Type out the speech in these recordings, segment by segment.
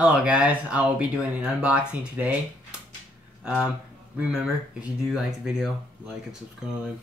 Hello guys, I will be doing an unboxing today. Um, remember, if you do like the video, like and subscribe.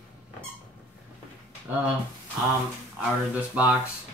Uh, um, I ordered this box,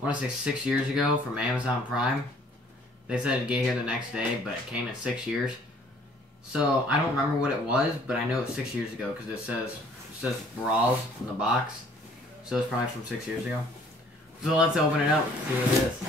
I want to say six years ago from Amazon Prime. They said it'd get here the next day, but it came in six years. So, I don't remember what it was, but I know it's six years ago because it says, it says bras on the box. So it's probably from six years ago. So let's open it up see what it is.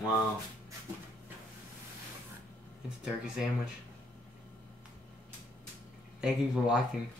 Wow. It's a turkey sandwich. Thank you for watching.